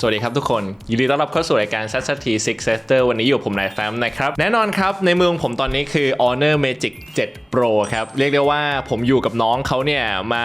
สวัสดีครับทุกคน ยินดีต้อนรับเข้าสู่รายการ s a s t Six Sister วันนี้อยู่ผมนายแฟมนะครับ แน่นอนครับ ในมือของผมตอนนี้คือ Honor Magic 7 Pro ครับ เรียกได้ว่าผมอยู่กับน้องเขาเนี่ย มา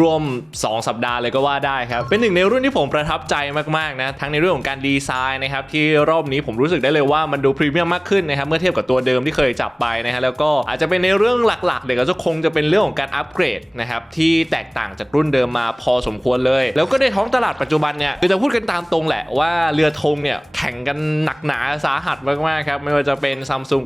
ร่วมๆ 2 สัปดาห์เลยก็ว่าได้ครับ เป็นหนึ่งในรุ่นที่ผมประทับใจมากๆนะ ทั้งในเรื่องของการดีไซน์นะครับ ที่รอบนี้ผมรู้สึกได้เลยว่ามันดูพรีเมียมมากขึ้นนะครับเมื่อเทียบกับตัวเดิมที่เคยจับไปนะฮะแล้วก็อาจจะเป็นในเรื่องหลักๆเดี๋ยวก็จะคงจะเป็นเรื่องของการอัปเกรดนะครับที่แตกต่างจากรุ่นเดิมมาพอสมควรเลย แล้วก็ในท้องตลาดปัจจุบันเนี่ยคือจะพูดกันตามตรงแหละว่าเรือธงเนี่ยแข่งกันหนักหนาสาหัสมากๆครับ ไม่ว่าจะเป็น Samsung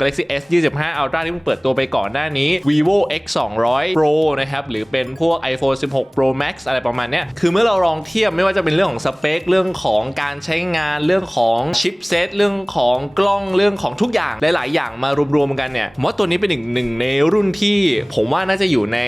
Galaxy S 25 Ultra ที่เพิ่งเปิดตัวไปก่อนหน้านี้ Vivo X 200 Pro นะครับหรือเป็นพวก iPhone 16 Pro Max อะไรประมาณเนี้ยคือเมื่อเราลองเทียบไม่ว่าจะเป็นเรื่องของสเปคเรื่องของการใช้งานเรื่องของชิปเซตเรื่องของกล้องเรื่องของทุกอย่างหลาย ๆ อย่างมารวมๆกันเนี่ยผมว่าตัวนี้เป็นหนึ่งหนึ่งในรุ่นที่ผมว่าน่าจะอยู่ใน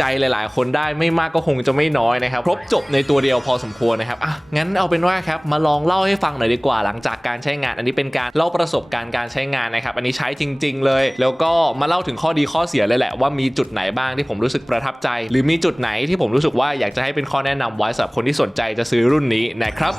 ใจหลาย ๆ คนได้ไม่มากก็คงจะไม่น้อยนะครับครบจบในตัวเดียวพอสมควรนะครับอะงั้นเอาเป็นว่าครับมาลองเล่าให้ฟังหน่อยดีกว่าหลังจากการใช้งาน อันนี้เป็นการเล่าประสบการณ์การใช้งานนะครับอันนี้ใช้จริง ๆ เลย แล้วก็มาเล่าถึงข้อดีข้อเสียเลยแหละว่ามีจุดไหนบ้างที่ผมรู้สึกประทับใจ หรือมีจุดไหนที่ผมรู้สึกว่าอยากจะให้เป็นข้อแนะนำไว้สำหรับคนที่สนใจจะซื้อรุ่นนี้นะครับ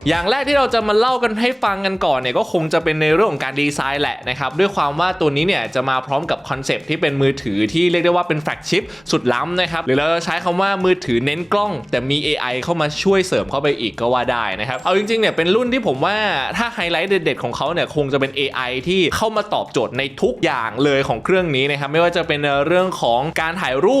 อย่างแรกที่เราจะมาเล่ากันให้ฟังกันก่อนเนี่ยก็คงจะเป็นในเรื่องของการดีไซน์แหละนะครับด้วยความว่าตัวนี้เนี่ยจะมาพร้อมกับคอนเซปต์ที่เป็นมือถือที่เรียกได้ว่าเป็นแฟลกชิพสุดล้ำนะครับหรือเราจะใช้คำว่ามือถือเน้นกล้อง แต่มี AI เข้ามาช่วยเสริมเข้าไปอีกก็ว่าได้นะครับเอาจริงๆเนี่ยเป็นรุ่นที่ผมว่าถ้าไฮไลท์เด็ดๆของเขาเนี่ยคงจะเป็น AI ที่เข้ามาตอบโจทย์ในทุกอย่างเลยของเครื่องนี้นะครับไม่ว่าจะเป็นเรื่องของการถ่ายรู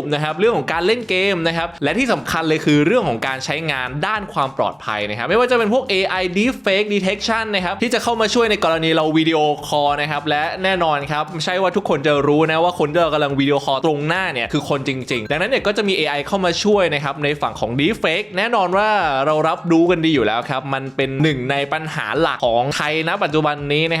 ปนะครับเรื่องของการเล่นเกมนะครับและที่สำคัญเลยคือเรื่องของการใช้งานด้านความปลอดภัยนะครับไม่ว่าจะเป็นพวก AI Deepfake Detection นะครับที่จะเข้ามาช่วยในกรณีเราวิดีโอคอลนะครับและแน่นอนครับไม่ใช่ว่าทุกคนจะรู้นะว่าคนที่เรากำลังวิดีโอคอลตรงหน้าเนี่ยคือคนจริง ๆ ดังนั้นเนี่ยก็จะมี AI เข้ามาช่วยนะครับในฝั่งของ Deepfake แน่นอนว่าเรารับรู้กันดีอยู่แล้วครับมันเป็นหนึ่งในปัญหาหลักของไทยนะปัจจุบันนี้นะ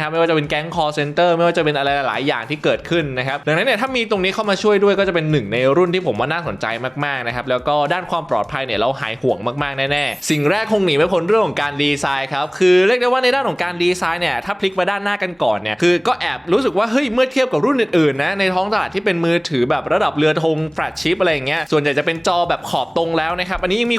ครับไม่ว่าจะเป็นแก๊ง call center ไม่ว่าจะเป็นอะไรหลายอย่างที่เกิดขึ้นนะครับดังนั้นเนี่ยถ้ามีตรงนี้เข้ามาช่วยด้วยก็จะเป็นหนึ่งในรุ่นที่ผมว่าน่าสนใจมากๆนะครับแล้วก็ด้านความปลอดภัยเนี่ยเราหายห่วงมากๆแน่ๆสิ่งแรกคงหนีไม่พ้นเรื่องของการดีไซน์ครับ คือเรียกได้ว่าในด้านของการดีไซน์เนี่ย ถ้าพลิกมาด้านหน้ากันก่อนเนี่ย คือก็แอบรู้สึกว่า เฮ้ย เมื่อเทียบกับรุ่นอื่นๆนะ ในท้องตลาดที่เป็นมือถือแบบระดับเรือธงแฟลชชิปอะไรอย่างเงี้ย ส่วนใหญ่จะเป็นจอแบบขอบตรงแล้วนะครับ อันนี้ยังมี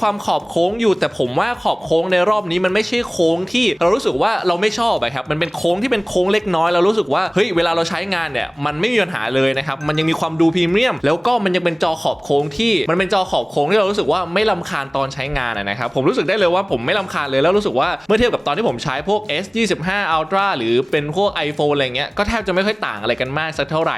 ความขอบโค้งอยู่ แต่ผมว่าขอบโค้งในรอบนี้มันไม่ใช่โค้งที่เรารู้สึกว่าเราไม่ชอบอะครับ มันเป็นโค้งที่เป็นโค้งเล็กน้อยเรารู้สึกว่า เฮ้ย เวลาเราใช้งานเนี่ยมันไม่มีปัญหาเลยนะครับ มันยังมีความดูพรีเมียม แล้วก็มันยังเป็นจอขอบโค้งที่มันเป็นจอขอบโค้งที่เรารู้สึกว่าไม่ลำคาญตอนใช้งานนะครับ ผมรู้สึกได้เลยว่าผมไม่ลำคาญเลยแล้วรู้สึกว่าเมื่อเทียบกับตอนที่ผมใช้พวก S 25 Ultra หรือเป็นพวก iPhone อะไรเงี้ยก็แทบจะไม่ค่อยต่างอะไรกันมากสักเท่าไหร่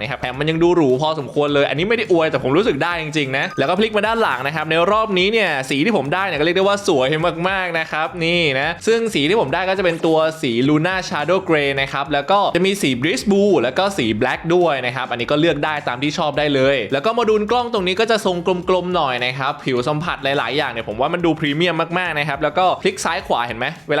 นะครับแถมมันยังดูหรูพอสมควรเลย อันนี้ไม่ได้อวยแต่ผมรู้สึกได้จริงๆนะแล้วก็พลิกมาด้านหลังนะครับในรอบนี้เนี่ยสีที่ผมได้เนี่ยก็เรียกได้ว่าสวยมากๆนะครับนี่นะซึ่งสีที่ผมได้ก็จะเป็นตัวสี Luna Shadow Grey นะครับแล้วก็จะมีสี Breeze Blue แล้วก็สี Black ด้วยนะครับอันนี้ก็เลือกได้ตามที่ชอบได้เลย แล้วก็โมดูลกล้องตรงนี้ก็จะทรงกลมๆหน่อยนะครับผิวสัมผัสหลายๆอย่างเนี่ยผมว่ามันดูพรีเมียมมากๆนะครับแล้วก็พลิกซ้ายขวาเห็นไหมเวล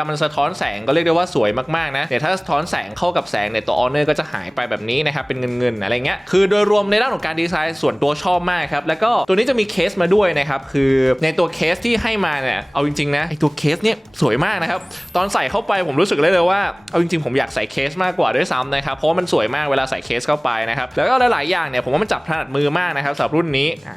ามันสะท้อนแสงก็เรียกได้ว่าสวยมากๆนะเนี่ยถ้าสะท้อนแสงเข้ากับแสงเนี่ยตัวออเนอร์ก็จะหายไปแบบนี้นะครับเป็นเงินๆอะไรเงี้ยคือโดยรวมในด้านของการดีไซน์ส่วนตัวชอบมากครับแล้วก็ตัวนี้จะมีเคสมาด้วยนะครับคือในตัวเคสที่ให้มาเนี่ยเอาจริงๆนะไอตัวเคสเนี่ยสวยมากนะครับตอนใส่เข้าไปผมรู้สึกเลยเลยว่าเอาจริงๆผมอยากใส่เคสมากกว่าด้วยซ้ำนะครับเพราะมันสวยมากเวลาใส่เคสเข้าไปนะครับแล้วก็หลายๆอย่างเนี่ยผมว่ามันจับถนัดมือมากนะครับสำหรับรุ่นนี้อะ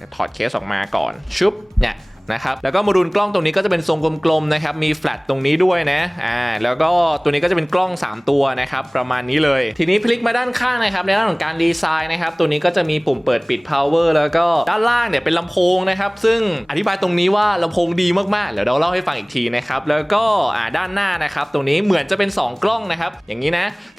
จะถอดเคสออกมาก่อนชุบเนี่ย นะครับแล้วก็โมดูลกล้องตรงนี้ก็จะเป็นทรงกลมๆนะครับมีแฟลตตรงนี้ด้วยนะอ่าแล้วก็ตัวนี้ก็จะเป็นกล้อง 3 ตัวนะครับประมาณนี้เลย ทีนี้พลิกมาด้านข้างนะครับในด้านของการดีไซน์นะครับตัวนี้ก็จะมีปุ่มเปิดปิด power แล้วก็ด้านล่างเนี่ยเป็นลำโพงนะครับซึ่งอธิบายตรงนี้ว่าลำโพงดีมากๆเดี๋ยวเราเล่าให้ฟังอีกทีนะครับแล้วก็อ่าด้านหน้านะครับตรงนี้เหมือนจะเป็น 2 กล้องนะครับอย่างนี้นะแ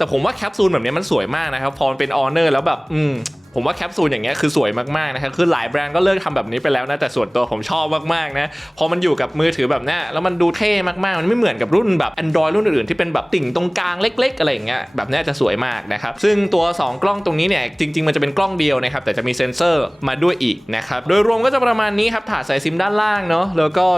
ต่ผมว่าแคปซูลแบบนี้มันสวยมากนะครับพอมันเป็นออเนอร์แล้วแบบอืมผมว่าแคปซูลอย่างเงี้ยคือสวยมากๆนะครับคือหลายแบรนด์ก็เลิกทำแบบนี้ไปแล้วนะแต่ส่วนตัวผมชอบมากๆนะพอมันอยู่กับมือถือแบบเนี้ยแล้วมันดูเท่มากๆ มันไม่เหมือนกับรุ่นแบบ Android รุ่นอื่นๆที่เป็นแบบติ่งตรงกลางเล็ก ๆ อะไรอย่างเงี้ยแบบเนี้ยจะสวยมากนะครับซึ่งตัว 2 กล้องตรงนี้เนี่ยจริง ๆ มันจะเป็นกล้องเดียวนะครับแต่จะมีเซ็นเซอร์มาด้วยอีกนะครับโดยรวมก็จะประมาณนี้ครับถาดใส่ซิมด้านล่างเนาะแล้วก็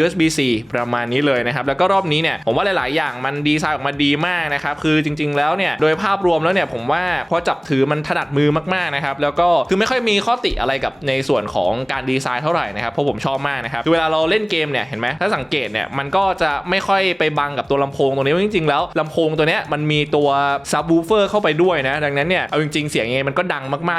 USB-C ประมาณนี้เลยนะครับแล้วก็รอบนี้เนี่ยผมว่าหลาย ๆ อย่างมันดีไซน์ออกมาดีมากนะครับคือจริง ๆ แล้วเนี่ยโดยภาพรวมแล้วเนี่ยผมว่าพอจับถือมันถนัดมือมากๆนะครับแล้วแล้วก็คือไม่ค่อยมีข้อติอะไรกับในส่วนของการดีไซน์เท่าไหร่นะครับเพราะผมชอบมากนะครับคือเวลาเราเล่นเกมเนี่ยเห็นไหมถ้าสังเกตเนี่ยมันก็จะไม่ค่อยไปบังกับตัวลำโพงตรงนี้ว่าจริงๆแล้วลำโพงตัวเนี้ยมันมีตัวซับวูเฟอร์เข้าไปด้วยนะดังนั้นเนี่ยเอาจริงๆเสียงยังไงมันก็ดังมา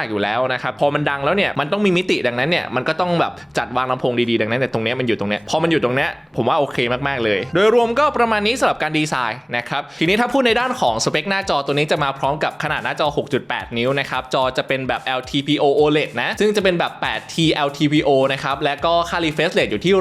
กๆอยู่แล้วนะครับพอมันดังแล้วเนี่ยมันต้องมีมิติดังนั้นเนี่ยมันก็ต้องแบบจัดวางลำโพงดีๆดังนั้นแต่ตรงเนี้ยมันอยู่ตรงเนี้ยพอมันอยู่ตรงเนี้ยผมว่าโอเคมากๆเลย โดยรวมก็ประมาณนี้สำหรับการดีไซน์นะครับทีนี้ถ้าพูดในด้านของสเปคหน้าจอตัวนี้จะมาพร้อมกับขนาดหน้าจอ 6.8 นิ้วนะครับจอจะเป็นแบบ LTPO OLED นะ ซึ่งจะเป็นแบบ 8T LTPO นะครับ และก็ค่า refresh rate อยู่ที่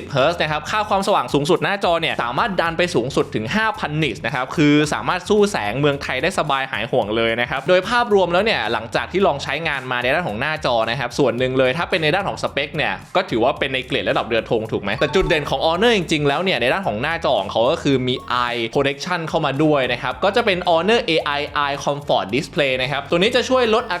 120 Hz นะครับ ค่าความสว่างสูงสุดหน้าจอเนี่ย สามารถดันไปสูงสุดถึง 5,000 nits นะครับ คือสามารถสู้แสงเมืองไทยได้สบายหายห่วงเลยนะครับ โดยภาพรวมแล้วเนี่ย หลังจากที่ลองใช้งานมาในด้านของหน้าจอนะครับ ส่วนหนึ่งเลยถ้าเป็นในด้านของสเปคเนี่ย ก็ถือว่าเป็นในเกรดระดับเรือธงถูกไหมแต่จุดเด่นของ Honor จริงๆแล้วเนี่ยในด้านของหน้าจอของเขาก็คือมี Eye Protection เข้ามาด้วยนะครับก็จะเป็น Honor AI Eye Comfort Display นะครับตัวนี้จะช่วยลดอา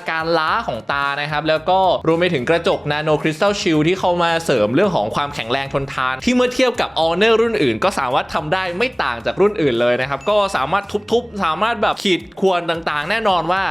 การล้าของตานะครับ แล้วก็รวมไปถึงกระจก Nano Crystal Shield ที่เขามาเสริมเรื่องของความแข็งแรงทนทาน ที่เมื่อเทียบกับ Honor รุ่นอื่น ก็สามารถทำได้ไม่ต่างจากรุ่นอื่นเลยนะครับ ก็สามารถทุบๆ สามารถแบบขีดควรต่างๆ แน่นอนว่า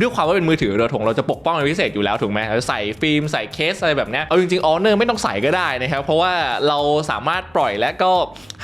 ด้วยความว่าเป็นมือถือเรือธงเราจะปกป้องเป็นพิเศษอยู่แล้วถูกไหมใส่ฟิล์มใส่เคสอะไรแบบนี้เอาจริงๆ Honor ไม่ต้องใส่ก็ได้นะครับเพราะว่าเราสามารถปล่อยและก็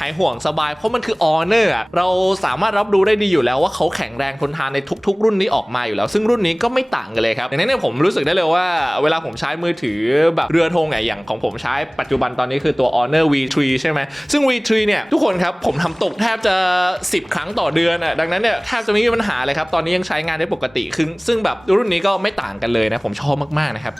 หายห่วงสบาย เพราะมันคือ Honor อะเราสามารถรับรู้ได้ดีอยู่แล้วว่าเขาแข็งแรงทนทานในทุก ๆ รุ่นนี้ออกมาอยู่แล้ว ซึ่งรุ่นนี้ก็ไม่ต่างกันเลยครับดังนั้นเนี่ยผมรู้สึกได้เลยว่าเวลาผมใช้มือถือแบบเรือธงไงอย่างของผมใช้ปัจจุบันตอนนี้คือตัว Honor V3 ใช่ไหมซึ่ง V3 เนี่ยทุกคนครับผมทำตกแทบจะ 10 ครั้งต่อเดือนอะดังนั้นเนี่ยแทบจะไม่มีปัญหาเลยครับ ตอนนี้ยังใช้งานได้ปกติคือซึ่งแบบรุ่นนี้ก็ไม่ต่างกันเลยนะ ผมชอบมากๆนะครับ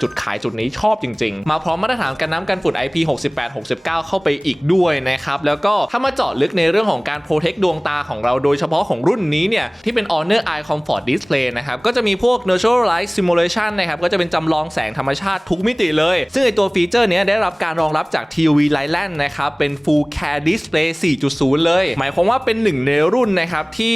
จุดขายจุดนี้ชอบจริง ๆ มาพร้อมมาตรฐานกันน้ำกันฝุ่น IP 68 69 เข้าไปอีกด้วยนะครับแล้วก็ถ้ามาเจาะลึกในเรื่องของการโปรเทคดวงตาของเราโดยเฉพาะของรุ่นนี้เนี่ยที่เป็น Honor Eye Comfort Display นะครับก็จะมีพวก Natural Light Simulation นะครับก็จะเป็นจำลองแสงธรรมชาติทุกมิติเลย ซึ่งไอตัวฟีเจอร์นี้ได้รับการรองรับจาก TUV Lightland นะครับเป็น Full Care Display 4.0 เลย หมายความว่าเป็นหนึ่งในรุ่นนะครับที่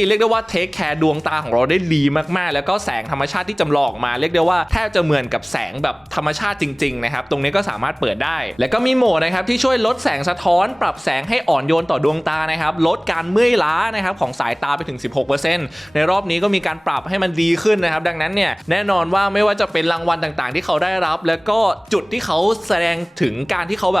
เรียกได้ว่าเทคแคร์ดวงตาของเราได้ดีมากๆ แล้วก็แสงธรรมชาติที่จำลองมาเรียกได้ว่าแทบจะเหมือนกับแสงแบบธรรมชาติจริงๆนะครับตรงนี้ก็สามารถเปิดได้ แล้วก็มีโหมดนะครับที่ช่วยลดแสงสะท้อน ปรับแสงให้อ่อนโยนต่อดวงตานะครับลดการเมื่อยล้านะครับของสายตาไปถึง 16%ในรอบนี้ก็มีการปรับให้มันดีขึ้นนะครับดังนั้นเนี่ยแน่นอนว่าไม่ว่าจะเป็นรางวัลต่างๆ ที่เขาได้รับ แล้วก็จุดที่เขาแสดงถึงการที่เขาแบ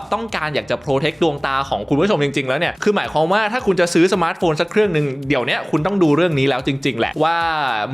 บต้องการอยากจะโปรเทคดวงตาของคุณผู้ชมจริง ๆ แล้วเนี่ยคือหมายความว่าถ้าคุณจะซื้อสมาร์ทโฟนสักเครื่องหนึ่งเดี๋ยวนี้คุณต้องดูเรื่องนี้แล้วจริง ๆ แหละว่า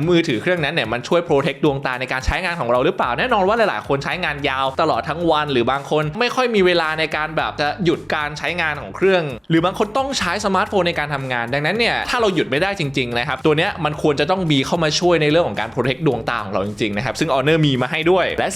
มือถือเครื่องนั้นเนี่ยมันช่วยโปรเทคดวงตาในการใช้งานของเราหรือเปล่าแน่นอนว่าหลายๆ คนใช้งานยาวตลอดทั้งวัน หรือบางคนไม่ค่อยมีเวลาในการแบบจะหยุดการใช้งานของเครื่อง หรือบางคนต้องใช้สมาร์ทโฟนในการทำงาน ดังนั้นเนี่ยถ้าเราหยุดไม่ได้จริงๆนะครับตัวเนี้ยมันควรจะต้องมีเข้ามาช่วยในเรื่องของการโปรเทคดวงตาของเราจริงๆนะครับซึ่ง Honor มีมาให้ด้วย และ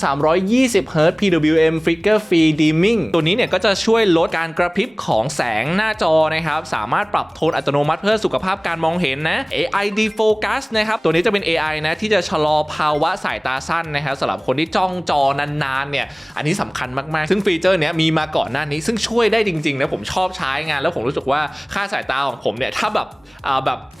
4,320 Hz PWM Flicker Free Dimming ตัวนี้เนี่ยก็จะช่วยลดการกระพริบของแสงหน้าจอนะครับ สามารถปรับโทนอัตโนมัติเพื่อสุขภาพการมองเห็นนะ AI Defocus นะครับ ตัวนี้จะเป็น AI นะ ที่จะชะลอภาวะสายตาสั้นนะครับสำหรับคนที่จ้องจอนานๆเนี่ย อันนี้สำคัญมากๆ ซึ่งฟีเจอร์เนี้ยมีมาก่อนหน้านี้ ซึ่งช่วยได้จริงๆนะผมชอบใช้งาน แล้วผมรู้สึกว่าค่าสายตาของผมเนี่ยถ้าแบบอ่าแบบแ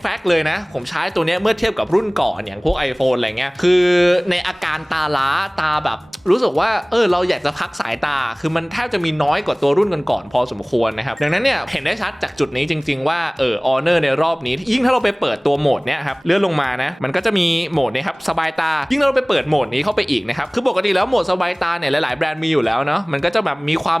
ฟกๆเลยนะ ผมใช้ตัวเนี้ยเมื่อเทียบกับรุ่นก่อนอย่างพวก iPhone อะไรเงี้ยคือในอาการตาล้าตาแบบ รู้สึกว่าเออเราอยากจะพักสายตา คือมันแทบจะมีน้อยกว่าตัวรุ่นก่อนๆพอสมควรนะครับ ดังนั้นเนี่ยเห็นได้ชัดจากจุดนี้จริง ๆ ว่าเออ Honor ในรอบนี้ ยิ่งถ้าเราไปเปิดตัวโหมดเนี่ยครับเลื่อนลงมานะมันก็จะมีโหมดเนี้ครับสบายตา ยิ่งถ้าเราไปเปิดโหมดนี้เข้าไปอีกนะครับคือปกติแล้วโหมดสบายตาเนี่ยหลายๆแบรนด์มีอยู่แล้วเนาะมันก็จะแบบมีความ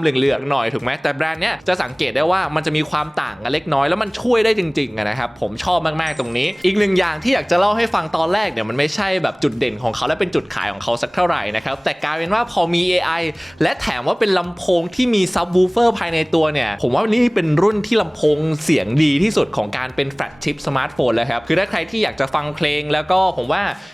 เหลืองๆหน่อยถูกไหมแต่แบรนด์เนี้ยจะสังเกตได้ว่ามันจะมีความต่างกันเล็กน้อยแล้วมันช่วยได้จริงๆนะครับผมชอบมากๆตรงนี้ อีกหนึ่งอย่างที่อยากจะเล่าให้ฟังตอนแรกเนี่ยมันไม่ใช่แบบจุดเด่นของเขาและเป็นจุดขายของเขาสักเท่าไหร่นะครับแต่กลายเป็นว่าพอมี AI และแถมว่าเป็นลำโพงที่มีซับวูเฟอร์ภายในตัวเนี่ยผมว่านี่เป็นรุ่นที่ลำโพงเสียงดีที่สุดของการเป็นแฟลชชิปสมาร์ทโฟนเลยครับคือถ้าใครที่อยากจะฟังเพลงแล้วก็ผมว่า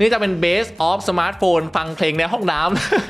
นี่จะเป็นเบสออฟสมาร์ทโฟนฟังเพลงในห้องน้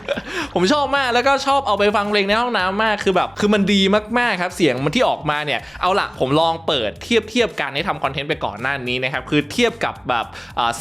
ำผมชอบมากแล้วก็ชอบเอาไปฟังเพลงในห้องน้ำมากคือแบบคือมันดีมากๆครับเสียงมันที่ออกมาเนี่ยเอาละผมลองเปิดเทียบเทียบกันให้ทำคอนเทนต์ไปก่อนหน้านี้นะครับคือเทียบกับแบบ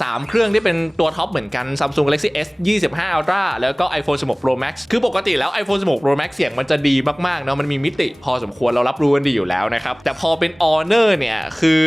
สามเครื่องที่เป็นตัวท็อปเหมือนกัน Samsung Galaxy S 25 Ultra แล้วก็ iPhone 16 Pro Max คือปกติแล้ว iPhone 16 Pro Max เสียงมันจะดีมากๆเนาะมันมีมิติพอสมควรเรารับรู้กันดีอยู่แล้วนะครับ แต่พอเป็น Honor เนี่ย คือ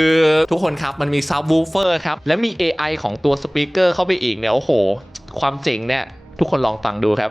ทุกคนครับมันมี Subwoofer ครับ และมี AI ของตัวสปีกเกอร์เข้าไปอีกเนี่ยโอ้โห ความเจ๋งเนี่ย ทุกคนลองฟังดูครับ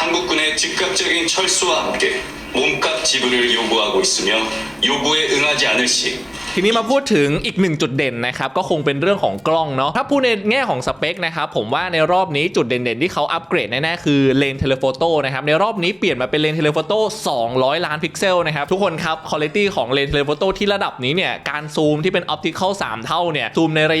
한국군의 즉각적인 철수와 함께 몸값 지불을 요구하고 있으며 요구에 응하지 않을 시 ทีนี้มาพูดถึงอีกหนึ่งจุดเด่นนะครับก็คงเป็นเรื่องของกล้องเนาะถ้าพูดในแง่ของสเปคนะครับผมว่าในรอบนี้จุดเด่นๆ ที่เขาอัปเกรดแน่ๆคือเลนส์เทเลโฟโต้นะครับในรอบนี้เปลี่ยนมาเป็นเลนส์เทเลโฟโต้200 ล้านพิกเซลนะครับทุกคนครับคุณภาพของเลนส์เทเลโฟโต้ที่ระดับนี้เนี่ยการซูมที่เป็นออปติคอล3 เท่าเนี่ยซูมในระ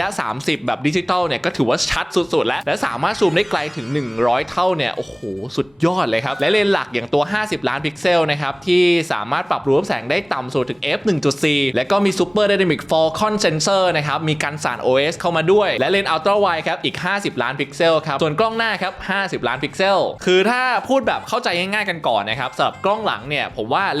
ยะ 30 แบบดิจิตอลเนี่ยก็ถือว่าชัดสุดๆ แล้ว และสามารถซูมได้ไกลถึง 100 เท่าเนี่ยโอ้โหสุดยอดเลยครับและเลนส์หลักอย่างตัว 50 ล้านพิกเซลนะครับที่สามารถปรับรูปแสงได้ต่ำสุดถึง f 1.4และก็มี Super Dynamic Falcon Sensor นะครับ มีการสั่น OS เข้ามาด้วย และเลนส์ Ultra Wide ครับ อีก 50 ล้านพิกเซลครับ ส่วนกล้องหน้าครับ 50 ล้านพิกเซล คือถ้าพูดแบบเข้าใจง่ายๆกันก่อนนะครับสำหรับกล้องหลังเนี่ย ผมว่าเ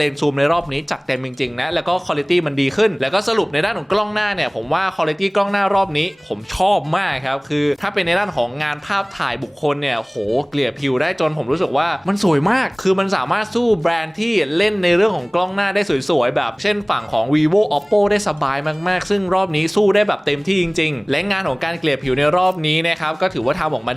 ลนส์ซูมในรอบนี้จัดเต็มจริงๆนะ แล้วก็คุณภาพมันดีขึ้น แล้วก็สรุปในด้านของกล้องหน้าเนี่ย ผมว่าคุณภาพกล้องหน้ารอบนี้ ผมชอบมากครับ คือถ้าเป็นในด้านของงานภาพถ่ายบุคคลเนี่ย โห เกลี่ยผิวได้จนผมรู้สึกว่ามันสวยมาก คือมันสามารถสู้แบรนด์ที่เล่นในเรื่องของกล้องหน้าได้สวยๆแบบ เช่นฝั่งของ vivo oppo ได้สบายมากๆ ซึ่งรอบนี้สู้ได้แบบเต็มที่จริง ๆ และงานของการเกลี่ยผิวในรอบนี้นะครับก็ถือว่าทำออกมา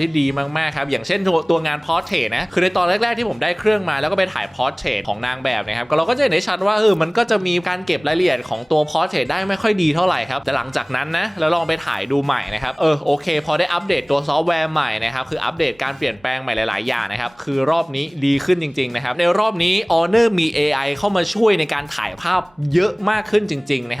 ที่ดีมากๆครับอย่างเช่นตัวตัวงานพอร์เทรตนะคือในตอนแรกๆที่ผมได้เครื่องมาแล้วก็ไปถ่ายพอร์เทรตของนางแบบนะครับก็เราก็จะเห็นได้ชัดว่าเออมันก็จะมีการเก็บรายละเอียดของตัวพอร์เทรตได้ไม่ค่อยดีเท่าไหร่ครับแต่หลังจากนั้นนะแล้วลองไปถ่ายดูใหม่นะครับเออโอเค พอได้อัปเดตตัวซอฟต์แวร์ใหม่นะครับคืออัปเดตการเปลี่ยนแปลงใหม่หลายๆอย่างนะครับคือรอบนี้ดีขึ้นจริงๆนะครับในรอบนี้ Honor มี AI เข้ามาช่วยในการถ่ายภาพเยอะมากขึ้นจริงๆนะ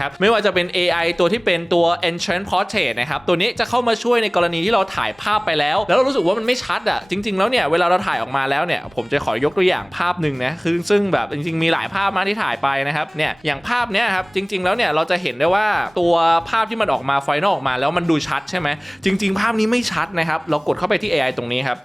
ครับไม่ว่าจะเป็น AI ตัวที่เป็นตัว Entrance Portrait นะครับ ตัวนี้จะเข้ามาช่วยในกรณีที่เราถ่ายภาพไปแล้ว แล้วเรารู้สึกว่ามันไม่ชัดอะ จริง ๆ แล้วเนี่ยเวลาเราถ่ายออกมาแล้วเนี่ย ผมจะขอยกตัวอย่างภาพหนึ่งนะคือซึ่งแบบจริง ๆ มีหลายภาพมากที่ถ่ายไปนะครับ เนี่ยอย่างภาพเนี้ยครับจริง ๆ แล้วเนี่ยเราจะเห็นได้ว่าตัวภาพที่มันออกมาไฟนอลออกมาแล้วมันดูชัดใช่ไหมจริง ๆ ภาพนี้ไม่ชัดนะครับเรากดเข้าไปที่ AI ตรงนี้ครับ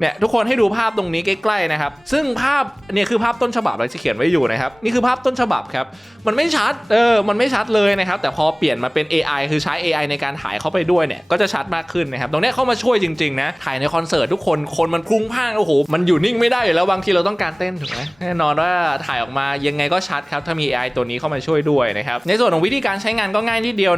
เนี่ยทุกคนให้ดูภาพตรงนี้ใกล้ๆนะครับ ซึ่งภาพเนี่ยคือภาพต้นฉบับเราจะเขียนไว้อยู่นะครับ นี่คือภาพต้นฉบับครับ มันไม่ชัด เออ มันไม่ชัดเลยนะครับ แต่พอเปลี่ยนมาเป็น AI คือใช้ AI ในการถ่ายเข้าไปด้วยเนี่ย ก็จะชัดมากขึ้นนะครับ ตรงนี้เข้ามาช่วยจริงๆนะ ถ่ายในคอนเสิร์ตทุกคน คนมันพลุ่งพ่านโอ้โห มันอยู่นิ่งไม่ได้อยู่แล้ว บางทีเราต้องการเต้นถูกไหมแน่นอนว่าถ่ายออกมายังไงก็ชัดครับ ถ้ามี AI ตัวนี้เข้ามาช่วยด้วยนะครับ ในส่วนของวิธีการใช้งานก็ง่ายนิดเดียว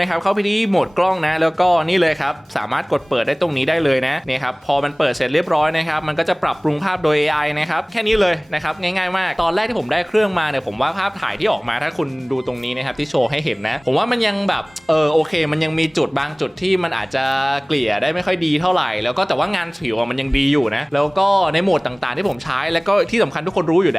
นะครับ เข้าไปที่โหมดกล้องนะ แล้วก็นี่เลยครับ สามารถกดเปิดได้ตรงนี้ได้เลยนะเนี่ยครับพอมันเปิดเสร็จเรียบร้อยนะครับมันก็จะปรับปรุงภาพโดย AI นะครับแค่นี้เลยนะครับง่ายๆมาก ตอนแรกที่ผมได้เครื่องมาเนี่ยผมว่าภาพถ่ายที่ออกมาถ้าคุณดูตรงนี้นะครับที่โชว์ให้เห็นนะ ผมว่ามันยังแบบเออโอเค มันยังมีจุดบางจุดที่มันอาจจะเกลี่ยได้ไม่ค่อยดีเท่าไหร่ แล้วก็แต่ว่างานผิวมันยังดีอยู่นะแล้วก็ในโหมดต่างๆ ที่ผมใช้ แล้วก็ที่สำคัญทุกคนรู้อยู่แ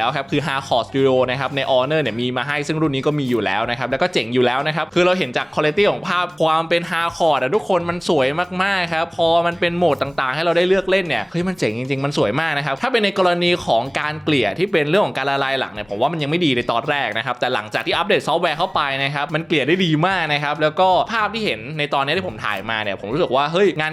ล้วครับคือ Hardcore Studio นะครับใน Honor เนี่ยมีมาให้ซึ่งรุ่นนี้ก็มีอยู่แล้วนะครับแล้วก็เจ๋งอยู่แล้วนะครับคือเราเห็นจากคุณภาพของภาพความเป็น Hardcore อะทุกคนมันสวยมากๆครับพอมันเป็นโหมดต่างๆ ให้เราได้เลือกเล่นเนี่ยเฮ้ยมันเจ๋งจจริงๆ มันสวยมากนะครับ ถ้าเป็นในกรณีของการเกลี่ยที่เป็นเรื่องของการละลายหลังเนี่ยผมว่ามันยังไม่ดีในตอนแรกนะครับ แต่หลังจากที่อัปเดตซอฟต์แวร์เข้าไปนะครับมันเกลี่ยได้ดีมากนะครับแล้วก็ภาพที่เห็นในตอนนี้ที่ผมถ่ายมาเนี่ยผมรู้สึกว่าเฮ้ยงาน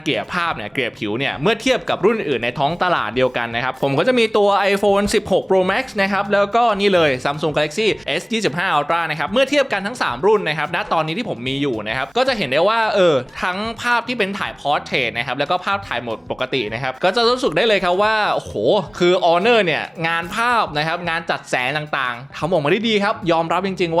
เกลี่ยภาพเนี่ยเกลี่ยผิวเนี่ยเมื่อเทียบกับรุ่นอื่นในท้องตลาดเดียวกันนะครับผมก็จะมีตัว iPhone 16 Pro Max นะครับแล้วก็นี่เลย Samsung Galaxy S 25 Ultra นะครับเมื่อเทียบกันทั้ง 3 รุ่นนะครับณตอนนี้ที่ผมมีอยู่นะครับก็จะเห็นได้ว่าเออทั้งภาพที่เป็นถ่ายพอร์เทรตนะครับแล้วก็ภาพถ่ายโหมดปกตินะครับก็จะรู้สึกได้เลยยครับว่าโอ้โหคือ Honor เนี่ยงานภาพนะครับงานจัดแสงต่างๆทำออกมาได้ดีครับยอมรับจริง ๆ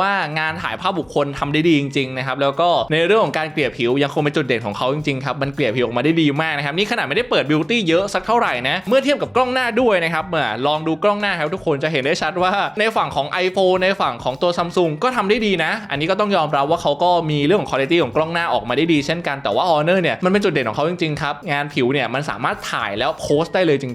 ว่างานถ่ายภาพบุคคลทำได้ดีจริงๆนะครับแล้วก็ในเรื่องของการเกลี่ยผิวยังคงเป็นจุดเด่นของเขาจริงๆครับมันเกลี่ยผิวออกมาได้ดีมากนะครับนี่ขนาดไม่ได้เปิดบิวตี้เยอะสักเท่าไหร่นะเมื่อเทียบกับกล้องหน้าด้วยนะครับเมื่อลองดูกล้องหน้าครับทุกคนจะเห็นได้ชัดว่าในฝั่งของ iPhone ในฝั่งของตัว Samsung ก็ทำได้ดีนะ อันนี้ก็ต้องยอมรับว่าเขาก็มีเรื่องของคุณภาพของกล้องหน้าออกมาได้ดีเช่นกันแต่ว่า Honor เนี่ยมันเป็นจุดเด่นของเขาจริงๆครับงานผิวเนี่ยมันสามารถถ่ายแล้วโพสต์ได้เลยจ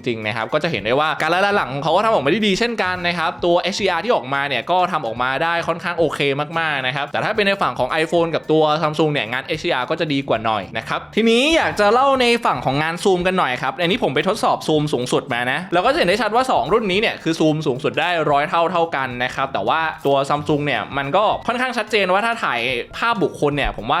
ริงๆนะครับก็จะเห็นได้ว่าการละลายหลังของเขาก็ทำออกมาได้ดีเช่นกันนะครับตัว HDR ที่ออกมาเนี่ยก็ทำออกมาได้ค่อนข้างโอเคมากๆนะครับแต่ถ้าเป็นในฝั่งของ iPhone กับตัว Samsung เนี่ยงาน HDR ก็จะดีกว่าหน่อยนะครับทีนี้อยากจะเล่าในฝั่งของงานซูมกันหน่อยครับอันนี้ผมไปทดสอบซูมสูงสุดมานะแล้วก็จะเห็นได้ชัดว่า 2 รุ่นนี้เนี่ยคือซูมสูงสุดได้ร้อยเท่าเท่ากันนะครับแต่ว่าตัว Samsung เนี่ยมันก็ค่อนข้างชัดเจนว่าถ้าถ่ายภาพบุคคลเนี่ยผมว่า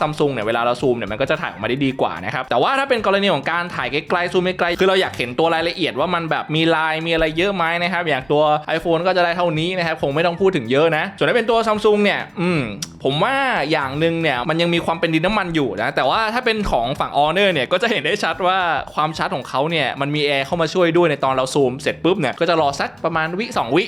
Samsung เนี่ยเวลาเราซูมเนี่ยมันก็จะถ่ายออกมาได้ดีกว่านะครับแต่ว่าถ้าเป็นกรณีของการถ่ายไกลๆซูมไกลๆคือเราอยากเห็นตตัวรายละเอียดว่ามันแบบมีลายมีอะไรเยอะไหมนะครับอย่างตัว iPhone ก็จะได้เท่านี้นะครับคงไม่ต้องพูดถึงเยอะนะ ส่วนถ้าเป็นตัว Samsung เนี่ยอืมผมว่าอย่างหนึ่งเนี่ยมันยังมีความเป็นดินน้ำมันอยู่นะแต่ว่าถ้าเป็นของฝั่ง Honor เนี่ยก็จะเห็นได้ชัดว่าความชัดของเขาเนี่ยมันมีแอร์เข้ามาช่วยด้วยในตอนเราซูมเสร็จปุ๊บเนี่ยก็จะรอสักประมาณวิ2วิ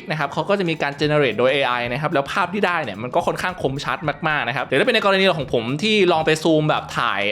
นะครับเขาก็จะมีการ generate โดย AI นะครับแล้วภาพที่ได้เนี่ยมันก็ค่อนข้างคมชัดมากๆนะครับเดี๋ยวถ้าเป็นในกรณีของผมที่ลองไปซูมแบบถ่าย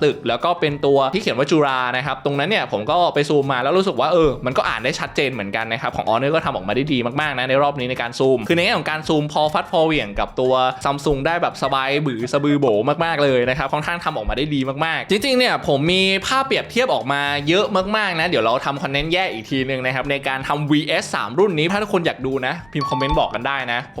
ตึก แล้วก็เป็นตัวที่เขียนว่าจุฬานะครับตรงนั้นเนี่ยผมก็ไปซูมมาแล้วรู้สึกว่าเออมันก็อ่านได้ชัดเจนเหมือนกันนะครับของ Honor ก็ทำออกมาได้ดีมากๆนะในรอบนี้ในการซูม คือในแง่ของการซูมพอฟัดพอเหวี่ยงกับตัว Samsung ได้แบบสบายบือสบือโบมากๆเลยนะครับค่อนข้างทำออกมาได้ดีมากๆ จริงๆเนี่ยผมมีภาพเปรียบเทียบออกมาเยอะมากๆนะเดี๋ยวเราทำคอนเทนต์แยกอีกทีหนึงนะครับในการทำ VS 3 รุ่นนี้ถ้าทุกคนอยากดูนะ พิมพ์คอมเมนต์บอกกันได้นะ ผ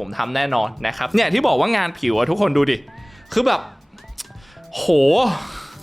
มทำแน่นอนนะครับเนี่ยที่บอกว่างานผิวอะทุกคนดูดิคือแบบ โห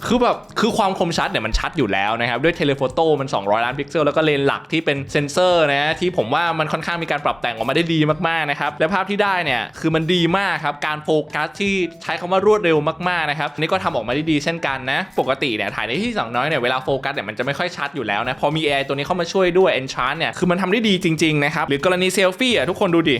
คือแบบคือความคมชัดเนี่ยมันชัดอยู่แล้วนะครับด้วยเทเลโฟโต้มัน 200 ล้านพิกเซลแล้วก็เลนส์หลักที่เป็นเซนเซอร์นะที่ผมว่ามันค่อนข้างมีการปรับแต่งออกมาได้ดีมากๆนะครับและภาพที่ได้เนี่ยคือมันดีมากครับการโฟกัสที่ใช้คำว่ารวดเร็วมากๆนะครับนี่ก็ทำออกมาได้ดีเช่นกันนะปกติเนี่ยถ่ายในที่สองน้อยเนี่ยเวลาโฟกัสเนี่ยมันจะไม่ค่อยชัดอยู่แล้วนะพอมี AI ตัวนี้เข้ามาช่วยด้วย Enchant เนี่ยคือมันทำได้ดีจริงๆนะครับหรือกรณีเซลฟี่อะทุกคนดูดิ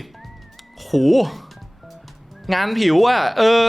หูงานผิวอะเออ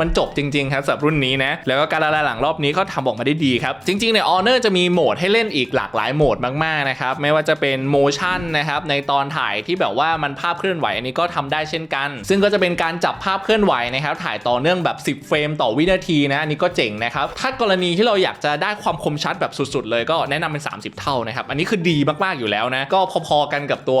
มันจบจริงๆครับสำหรับรุ่นนี้นะ แล้วก็การละลายหลังรอบนี้ก็ทำออกมาได้ดีครับ จริงๆเนี่ย Honor จะมีโหมดให้เล่นอีกหลากหลายโหมดมากๆนะครับไม่ว่าจะเป็น motion นะครับในตอนถ่ายที่แบบว่ามันภาพเคลื่อนไหวอันนี้ก็ทำได้เช่นกัน ซึ่งก็จะเป็นการจับภาพเคลื่อนไหวนะครับถ่ายต่อเนื่องแบบ 10 เฟรมต่อวินาทีนะอันนี้ก็เจ๋งนะครับถ้ากรณีที่เราอยากจะได้ความคมชัดแบบสุดๆ เลยก็แนะนำเป็น 30 เท่านะครับอันนี้คือดีมากๆอยู่แล้วนะก็พอๆกันกับตัว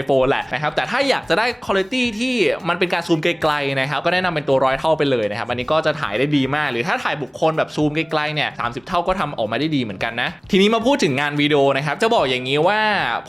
iPhone แหละนะครับแต่ถ้าอยากจะได้คุณภาพที่มันเป็นการซูมไกลๆนะครับก็แนะนำเป็นตัวร้อยเท่าไปเลยนะครับอันนี้ก็จะถ่ายได้ดีมาก หรือถ้าถ่ายบุคคลแบบซูมไกลๆเนี่ย30เท่าก็ทำออกมาได้ดีเหมือนกันนะ ทีนี้มาพูดถึงงานวิดีโอนะครับ จะบอกอย่างนี้ว่า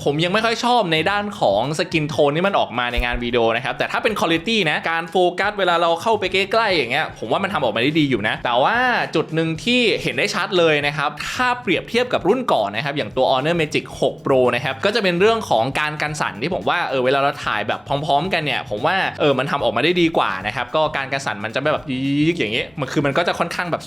ผมยังไม่ค่อยชอบในด้านของสกินโทนที่มันออกมาในงานวิดีโอนะครับ แต่ถ้าเป็นคุณภาพนะ การโฟกัสเวลาเราเข้าไปใกล้ๆอย่างเงี้ย ผมว่ามันทำออกมาได้ดีอยู่นะ แต่ว่าจุดหนึ่งที่เห็นได้ชัดเลยนะครับ ถ้าเปรียบเทียบกับรุ่นก่อนนะครับ อย่างตัว Honor Magic 6 Pro นะครับ ก็จะเป็นเรื่องของการกันสั่นที่ผมว่า เออ เวลาเราถ่ายแบบพร้อม ๆ กันเนี่ย ผมว่า เออ มันทำออกมาได้ดีกว่านะครับ ก็การกันสั่นมันจะไม่แบบยีกอย่างเงี้ยมันคือมันก็จะค่อนข้างแบบ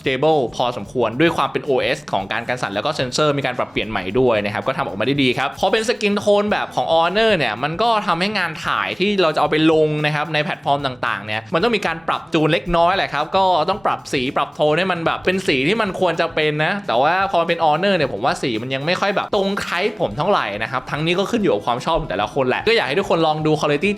stable พอสมควรด้วยความเป็น OS ของการกันสั่นแล้วก็เซนเซอร์มีการปรับเปลี่ยนใหม่ด้วยนะครับก็ทำออกมาได้ดีครับพอเป็นสกินโทนแบบของ Honor เนี่ยมันก็ทำให้งานถ่ายที่เราจะเอาไปลงนะครับในแพลตฟอร์มต่างๆเนี่ยมันต้องมีการปรับจูนเล็กน้อยแหละครับก็ต้องปรับสีปรับโทนให้มันแบบเป็นสีที่มันควรจะเป็นนะ แต่ว่าพอเป็น Honor เนี่ยผมว่าสีมันยังไม่ค่อยแบบตรงไทป์ผมเท่าไหร่นะครับทั้งนี้ก็ขึ้นอยู่กับความชอบของแต่ละคนแหละก็อยากให้ทุกคนลองดูคุณภาพ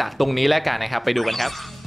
จากตรงนี้แล้วกันนะครับไปดูกันครับ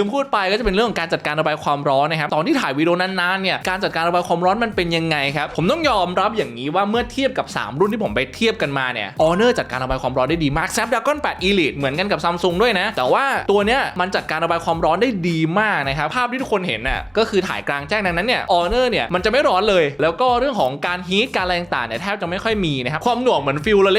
ลืมพูดไปก็จะเป็นเรื่องของการจัดการระบายความร้อนนะครับตอนที่ถ่ายวิดีโอนานๆเนี่ยการจัดการระบายความร้อนมันเป็นยังไงครับผมต้องยอมรับอย่างนี้ว่าเมื่อเทียบกับ 3 รุ่นที่ผมไปเทียบกันมาเนี่ย Honor จัดการระบายความร้อนได้ดีมาก Snapdragon 8 Elite เหมือนกันกับ Samsung ด้วยนะแต่ว่าตัวเนี้ยมันจัดการระบายความร้อนได้ดีมากนะครับภาพที่ทุกคนเห็นน่ะก็คือถ่ายกลางแจ้งดังนั้นเนี่ย Honor เนี่ยมันจะไม่ร้อนเลย แล้วก็เรื่องของการฮีทการอะไรต่างๆเนี่ยแทบจะไม่ค่อยมีนะครับความหน่วงเหมือนฟิลเราเ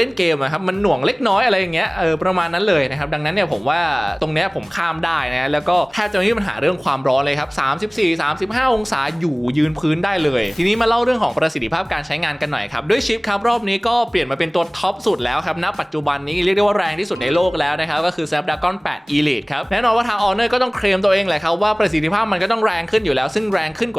ล่นเกมอะครับมันหน่วงเล็กน้อยอะไรอย่างเงี้ยเออประมาณนั้นเลยนะครับดังนั้นเนี่ยผมว่าตรงเนี้ยผมข้ามได้นะแล้วก็แทบจะไม่มีปัญหาเรื่องความร้อนเลยครับ 34 35 องศาอยู่ยืนพื้นได้เลย ทีนี้มาเล่าเรื่องของประสิทธิภาพการใช้งานกันหน่อยครับ ด้วยชิปครับรอบนี้ก็เปลี่ยนมาเป็นตัวท็อปสุดแล้วครับณปัจจุบันนี้เรียกได้ว่าแรงที่สุดในโลกแล้วนะครับก็คือ Snapdragon 8 Elite ครับแน่นอนว่าทาง Honor ก็ต้องเคลมตัวเองแหละครับว่าประสิทธิภาพมันก็ต้องแรงขึ้นอยู่แล้ว ซึ่งแรงขึ้นก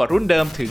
ว่ารุ่นเดิมถึง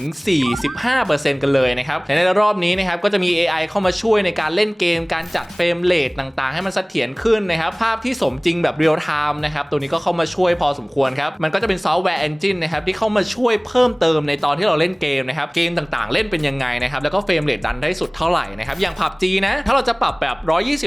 45%กันเลยนะครับและในรอบนี้นะครับก็จะมี AI เข้ามาช่วยในการเล่นเกมการจัดเฟรมเรทต่างๆ ให้มันเสถียรขึ้นนะครับภาพที่สมจริงแบบเรียลไทม์นะครับตัวนี้ก็เข้ามาช่วยพอสมควรครับ มันก็จะเป็นซอฟต์แวร์เอนจินนะครับที่เข้ามาช่วยเพิ่มเติมในตอนที่เราเล่นเกมนะครับเกมต่างๆ เล่นเป็นยังไงนะครับแล้วก็เฟรมเรทดันได้สุดเท่าไหร่นะครับอย่าง PUBG นะถ้าเราจะปรับแบบ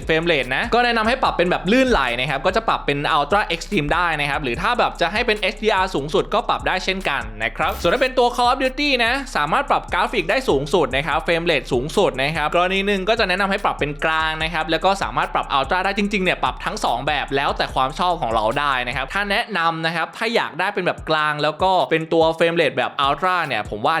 120 เฟรมเรทนะก็แนะนำให้ปรับเป็นแบบลื่นไหลนะครับก็จะปรับเป็น Ultra Extreme ได้นะครับหรือถ้าแบบจะให้เป็น HDR สูงสุดก็ปรับได้เช่นกันนะครับส่วนถ้าเป็นตัว Call of Duty นะสามารถปรับกราฟิกได้สูงสุดนะครับเฟรมเรทสูงสุดนะครับกรณีหนึ่งก็จะแนะนำให้ปรับเป็นกลางนะครับแล้วก็สามารถปรับ Ultra ได้จริงๆเนี่ยปรับทั้ง 2 แบบแล้วแต่ความชอบของเราได้นะครับถ้าแนะนำนะครับถ้าอยากได้เป็นแบบกลางแล้วก็เป็นตัวเฟรมเรทแบบ Ultra เนี่ยผมว่าอั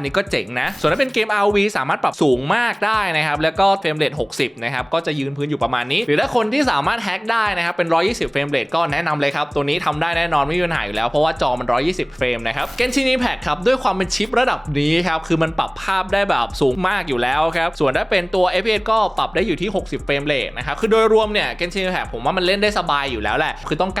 นนี้ก็เจ๋งนะ ส่วนถ้าเป็นเกม RV สามารถปรับสูงมากได้นะครับแล้วก็เฟรมเรท60 นะครับก็จะยืนพื้นอยู่ประมาณนี้ หรือถ้าคนที่สามารถแฮกได้นะครับเป็น 120 เฟรมเรทก็แนะนำเลยครับ ตัวนี้ทำได้แน่นอนไม่มีปัญหาอยู่แล้ว เพราะว่าจอมัน 120 เฟรมนะครับ Genshin Impact ครับด้วยความเป็นชิประดับนี้ครับคือมันปรับภาพได้แบบสูงมากอยู่แล้วครับส่วนถ้าเป็นตัว FPS ก็ปรับได้อยู่ที่ 60 เฟรมเรทนะครับคือโดยรวมเนี่ย Genshin Impact ผมว่ามันเล่นได้สบายอยู่แล้วแหละคือต้องก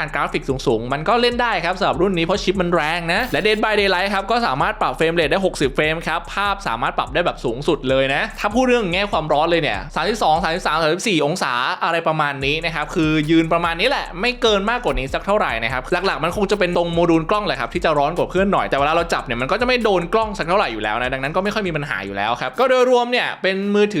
ารกราฟิกสูงๆ มันก็เล่นได้ครับสำหรับรุ่นนี้เพราะชิปมันแรงนะ และ Dead by Daylight ครับก็สามารถปรับเฟรมเรทได้ 60 เฟรมครับ ภาพสามารถปรับได้แบบสูงสุดเลยนะ ถ้าพูดเรื่องแง่ความร้อนเลยเนี่ย 32 33 34 องศาอะไรประมาณนี้นะครับ คือยืนประมาณนี้แหละ ไม่เกินมากกว่านี้สักเท่าไหร่นะครับ หลักๆมันคงจะเป็นตรงโมดูลกล้องแหละครับที่จะร้อนกว่าเพื่อนหน่อย แต่เวลาเราจับเนี่ยมันก็จะไม่โดนกล้องสักเท่าไหร่อยู่แล้วนะ ดังนั้นก็ไม่ค่อยมีปัญหาอยู่แล้วครับ ก็โดยรวมเนี่ยเป็นมือถื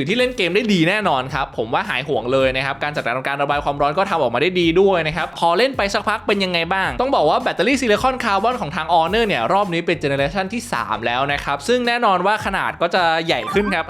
อที่เล่นเกมได้ดีแน่นอนครับ ผมว่าหายห่วงเลยนะครับ การจัดการการระบายความร้อนก็ทำออกมาได้ดีด้วยนะครับ พอเล่นไปสักพักเป็นยังไงบ้าง ต้องบอกว่าแบตเตอรี่ซิลิคอนคาร์บอนของทาง Honor เนี่ยรอบนี้เป็นเจเนอเรชันที่ 3 แล้วนะครับ ซึ่งแน่นอนว่าขนาดก็จะใหญ่ขึ้นครับ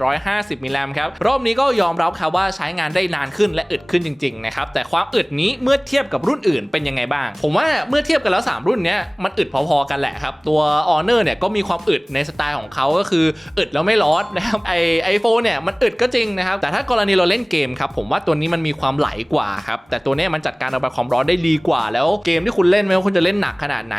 5,850 มิลลิแอมป์ครับ รอบนี้ก็ยอมรับครับว่าใช้งานได้นานขึ้นและอึดขึ้นจริงๆนะครับ แต่ความอึดนี้เมื่อเทียบกับรุ่นอื่นเป็นยังไงบ้าง ผมว่าเมื่อเทียบกันแล้ว 3 รุ่นเนี้ยมันอึดพอๆกันแหละครับ ตัว Honor เนี่ยก็มีความอึดในสไตล์ของเขาก็คืออึดแล้วไม่ร้อนนะครับไอไอโฟนเนี่ยมันอึดก็จริงนะครับแต่ถ้ากรณีเราเล่นเกมครับผมว่าตัวนี้มันมีความไหลกว่าครับแต่ตัวนี้มันจัดการระบายความร้อนได้ดีกว่า แล้วเกมที่คุณเล่นไม่ว่าคุณจะเล่นหนักขนาดไหน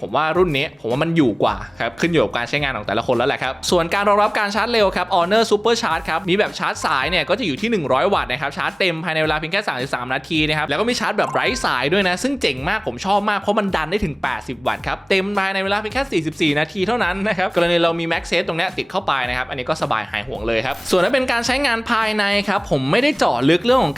ผมว่ารุ่นนี้ผมว่ามันอยู่กว่าครับขึ้นอยู่กับการใช้งานของแต่ละคนแล้วแหละครับส่วนการรองรับการชาร์จเร็วครับ Honor Super Charge ครับมีแบบชาร์จสายเนี่ยก็จะอยู่ที่ 100 วัตต์นะครับชาร์จเต็มภายในเวลาเพียงแค่33 นาทีนะครับแล้วก็มีชาร์จแบบไร้สายด้วยนะซึ่งเจ๋งมากผมชอบมากเพราะมันดันได้ถึง 80 วัตต์ครับเต็มภายในเวลาเพียงแค่44 นาทีเท่านั้นนะครับกรณีเรามี Max Safe ตรงนี้ติดเข้าไปนะครับอันนี้ก็สบายหายห่วงเลยครับส่วนถ้าเป็นการใช้งานภายในครับผมไม่ได้เจาะลึกเรื่องของ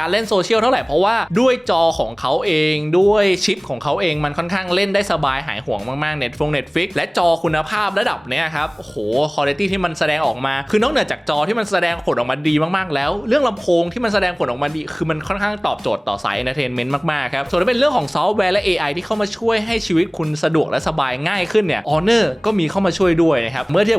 การเล่นโซเชียลเท่าไหร่เพราะว่าด้วยจอของเขาเองด้วยชิปของเขาเองมันค่อนข้างเล่นได้สบายหายห่วงมากๆ Netflix Netflix และจอคุณภาพระดับเนี้ยครับโอ้โหคุณภาพที่มันแสดงออกมา คือนอกเหนือจากจอที่มันแสดงผลออกมาดีมากๆ แล้ว เรื่องลำโพงที่มันแสดงผลออกมาดี คือมันค่อนข้างตอบโจทย์ต่อสาย entertainment มากๆครับส่วนถ้าเป็นเรื่องของซอฟต์แวร์และ AI ที่เข้ามาช่วยให้ชีวิตคุณสะดวกและสบายง่ายขึ้นเนี่ย Honor ก็มีเข้ามาช่วยด้วยนะครับเมื่อเทียบ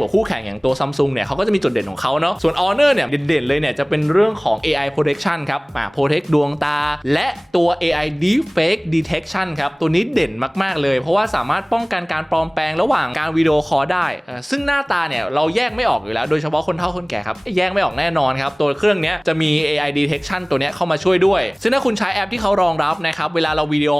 กับคู่แข่งอย่างตัว Samsung เนี่ยเขาก็จะมีจุดเด่นของเขาเนาะส่วน Honor เนี่ยเด่นๆเลยเนี่ยจะเป็นเรื่องของ AI protection ครับอ่า protect ดวงตา และตัว AI deepfake detection ครับตัวนี้เด่นมากๆเลย เพราะว่าสามารถป้องกันการปลอมแปลงระหว่างการวิดีโอคอลได้ ซึ่งหน้าตาเนี่ยเราแยกไม่ออกอยู่แล้ว โดยเฉพาะคนเฒ่าคนแก่ครับ แยกไม่ออกแน่นอนครับ ตัวเครื่องเนี้ยจะมี AI detection ตัวเนี้ยเข้ามาช่วยด้วย ซึ่งถ้าคุณใช้แอปที่เขารองรับนะครับ เวลาเราวิดีโอ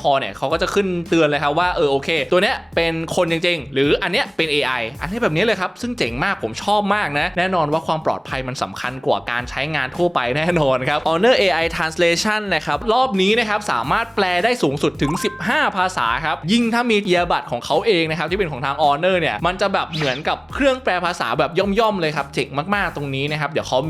คอลเนี่ยเขาก็จะขึ้นเตือนเลยครับว่าเออโอเค ตัวเนี้ยเป็นคนจริง ๆ หรืออันเนี้ยเป็น AI อันนี้แบบนี้เลยครับ ซึ่งเจ๋งมากผมชอบมากนะ แน่นอนว่าความปลอดภัยมันสำคัญกว่าการใช้งานทั่วไปแน่นอนครับ Honor AI Translation นะครับรอบนี้นะครับสามารถแปลได้สูงสุดถึง 15 ภาษาครับยิ่งถ้ามีเอียบัตรของเขาเองนะครับที่เป็นของทาง Honor เนี่ยมันจะแบบเหมือนกับเครื่องแปลภาษาแบบย่อมๆเลยครับเจ๋งมากๆตรงนี้นะครับเดี๋ยวเขา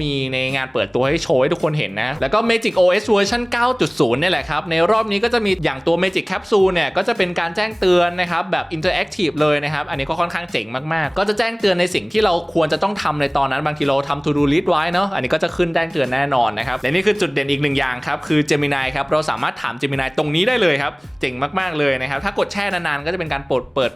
มีในงานเปิดตัวให้โชว์ให้ทุกคนเห็นนะแล้วก็ Magic OS เวอร์ชัน9.0เนี่ยแหละครับในรอบนี้ก็จะมีอย่างตัว Magic Capsule เนี่ยก็จะเป็นการแจ้งเตือนนะครับแบบ Interactive เลยนะครับอันนี้ก็ค่อนข้างเจ๋งมากๆ ก็จะแจ้งเตือนในสิ่งที่เราควรจะต้องทำในตอนนั้นบางทีเราทำ To Do List ไว้เนาะอันนี้ก็จะขึ้นแจ้งเตือนแน่นอนนะครับและนี่คือจุดเด่นอีกหนึ่งอย่างครับคือ Gemini ครับเราสามารถถาม Gemini ตรงนี้ได้เลยครับเจ๋งมากๆเลยนะครับถ้ากดแช่นานๆ ก็จะเป็นการปลดเปิด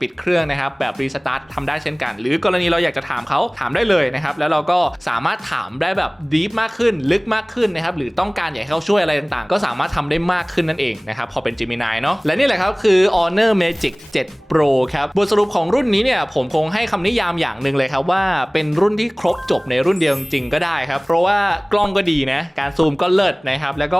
ปิดเครื่องนะครับแบบรีสตาร์ททำได้เช่นกัน หรือกรณีเราอยากจะถามเขาถามได้เลยนะครับแล้วเราก็สามารถถามได้แบบดีฟมากขึ้นลึกมากขึ้นนะครับหรือต้องการอยากให้เขาช่วยอะไรต่างๆ ก็สามารถทำได้มากขึ้นนั่นเองนะครับพอเป็น Gemini เนาะและนี่แหละครับคือ Honor Magic 7 Pro ครับบทสรุปของรุ่นนี้เนี่ยผมคงให้คำนิยามอย่างหนึ่งเลยครับว่าเป็นรุ่นที่ครบจบในรุ่นเดียวจริงๆก็ได้ครับเพราะว่ากล้องก็ดีนะการซูมก็เลิศนะครับแล้วก็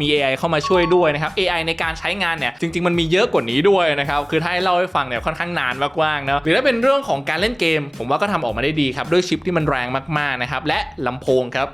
มี AI เข้ามาช่วยด้วยนะครับ AI ในการใช้งานเนี่ยจริง ๆ มันมีเยอะกว่านี้ด้วยนะครับคือถ้าให้เล่าให้ฟังเนี่ยค่อนข้างนานมากๆเนาะหรือถ้าเป็นเรื่องของการเล่นเกม ผมว่าก็ทำออกมาได้ดีครับ ด้วยชิปที่มันแรงมากๆนะครับ และลำโพงครับ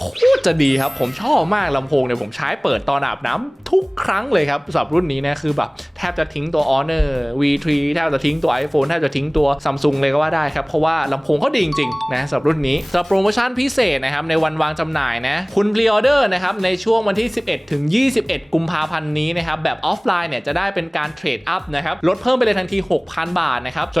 โคตรจะดีครับ ผมชอบมากลำโพงเนี่ยผมใช้เปิดตอนอาบน้ำทุกครั้งเลยครับสำหรับรุ่นนี้นะคือแบบแทบจะทิ้งตัว Honor V3 แทบจะทิ้งตัว iPhone แทบจะทิ้งตัว Samsung เลยก็ว่าได้ครับ เพราะว่าลำโพงเขาดีจริงๆนะสำหรับรุ่นนี้สำหรับโปรโมชั่นพิเศษนะครับในวันวางจำหน่ายนะคุณพรีออเดอร์นะครับในช่วงวันที่ 11 ถึง 21 กุมภาพันธ์นี้นะครับแบบออฟไลน์เนี่ยจะได้เป็นการเทรดอัพนะครับลดเพิ่มไปเลยทันที 6,000 บาทนะครับส่ว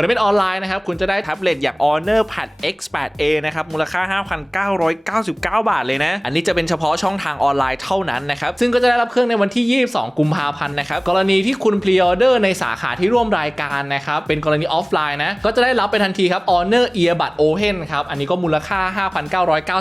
นถ้าเป็นออนไลน์นะครับคุณจะได้แท็บเล็ตอย่าง Honor Pad X8a นะครับมูลค่า 5,999 บาทเลยนะอันนี้จะเป็นเฉพาะช่องทางออนไลน์เท่านั้นนะครับซึ่งก็จะได้รับเครื่องในวันที่ 22 กุมภาพันธ์นะครับกรณีที่คุณพรีออเดอร์ในสาขาที่ร่วมรายการนะครับ เป็นกรณีออฟไลน์นะ ก็จะได้รับไปทันทีครับ Honor Earbud Open ครับ อันนี้ก็มูลค่า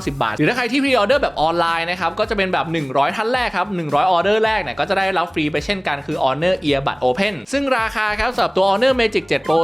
5,990 บาท หรือถ้าใครที่พรีออเดอร์แบบออนไลน์นะครับ ก็จะเป็นแบบ 100 ท่านแรกครับ 100 ออเดอร์แรกเนี่ย ก็จะได้รับฟรีไปเช่นกันคือ Honor Earbud Open ซึ่งราคาครับสำหรับตัว Honor Magic 7 Pro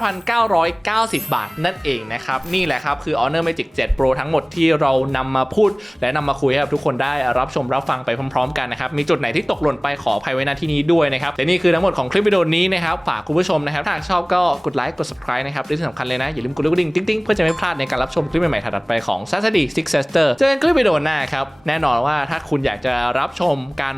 35,990 บาท นั่นเองนะครับ นี่แหละครับคือ Honor Magic 7 Pro ทั้งหมดที่เรานำมาพูด และนำมาคุยให้กับทุกคนได้รับชมรับฟังไปพร้อมๆ กันนะครับ มีจุดไหนที่ตกหล่นไปขออภัยไว้ณที่นี้ด้วยนะครับและนี่คือทั้งหมดของคลิปวิดีโอนี้นะครับ ฝากคุณผู้ชมนะครับ ถ้าชอบก็กดไลค์ กด subscribe นะครับและที่สำคัญเลยนะ อย่าลืมกดลูกกระดิ่งติ๊งๆ เพื่อจะไม่พลาดในการรับชมคลิปใหม่ๆถัดไปของ s a s a d y Six Sister เจอกันคลิปวิดีโอหน้าครับ แน่นอนว่าถ้าคุณอยากจะรับชมการ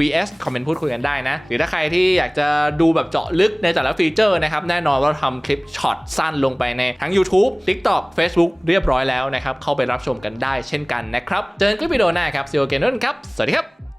VS คอมเมนต์พูดคุยกันได้นะ หรือถ้าใครที่อยากจะดูแบบเจาะลึกในแต่ละฟีเจอร์นะครับ แน่นอนว่าเราทำคลิปช็อตสั้นลงไปในทั้ง YouTube TikTok Facebook เรียบร้อยแล้วนะครับ เข้าไปรับชมกันได้เช่นกันนะครับ เจอกันคลิปวิดีโอหน้าครับซีโอเกนนครับ สวัสดีครับ